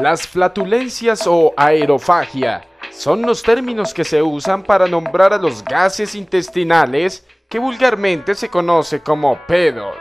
Las flatulencias o aerofagia son los términos que se usan para nombrar a los gases intestinales que vulgarmente se conoce como pedos.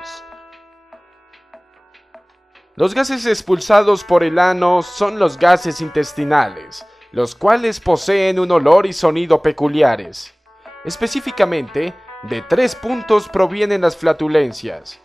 Los gases expulsados por el ano son los gases intestinales, los cuales poseen un olor y sonido peculiares. Específicamente, de tres puntos provienen las flatulencias.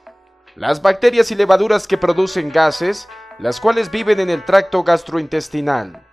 Las bacterias y levaduras que producen gases, las cuales viven en el tracto gastrointestinal.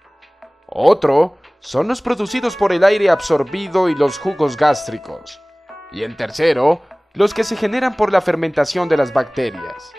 Otro son los producidos por el aire absorbido y los jugos gástricos. Y en tercero, los que se generan por la fermentación de las bacterias.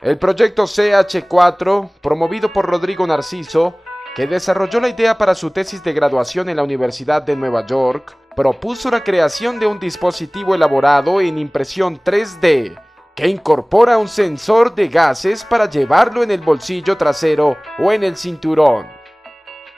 El proyecto CH4, promovido por Rodrigo Narciso, que desarrolló la idea para su tesis de graduación en la Universidad de Nueva York, propuso la creación de un dispositivo elaborado en impresión 3D que incorpora un sensor de gases para llevarlo en el bolsillo trasero o en el cinturón.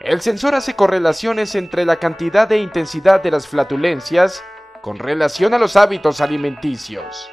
El sensor hace correlaciones entre la cantidad e intensidad de las flatulencias con relación a los hábitos alimenticios.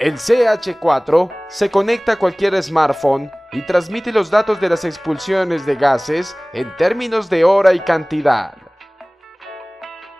El CH4 se conecta a cualquier smartphone y transmite los datos de las expulsiones de gases en términos de hora y cantidad.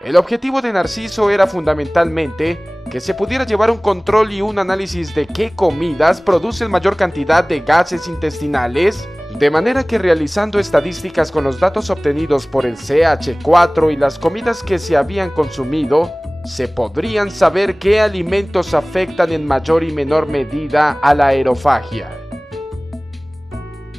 El objetivo de Narciso era fundamentalmente que se pudiera llevar un control y un análisis de qué comidas producen mayor cantidad de gases intestinales, de manera que realizando estadísticas con los datos obtenidos por el CH4 y las comidas que se habían consumido, se podrían saber qué alimentos afectan en mayor y menor medida a la aerofagia.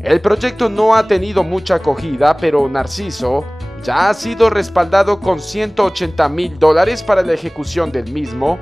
El proyecto no ha tenido mucha acogida, pero Narciso ya ha sido respaldado con 180 mil dólares para la ejecución del mismo.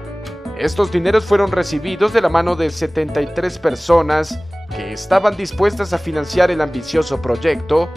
Estos dineros fueron recibidos de la mano de 73 personas que estaban dispuestas a financiar el ambicioso proyecto,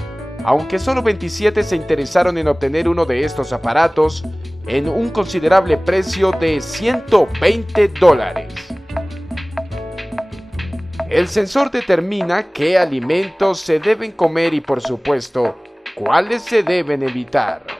aunque solo 27 se interesaron en obtener uno de estos aparatos en un considerable precio de 120 dólares. El sensor determina qué alimentos se deben comer y por supuesto, cuáles se deben evitar.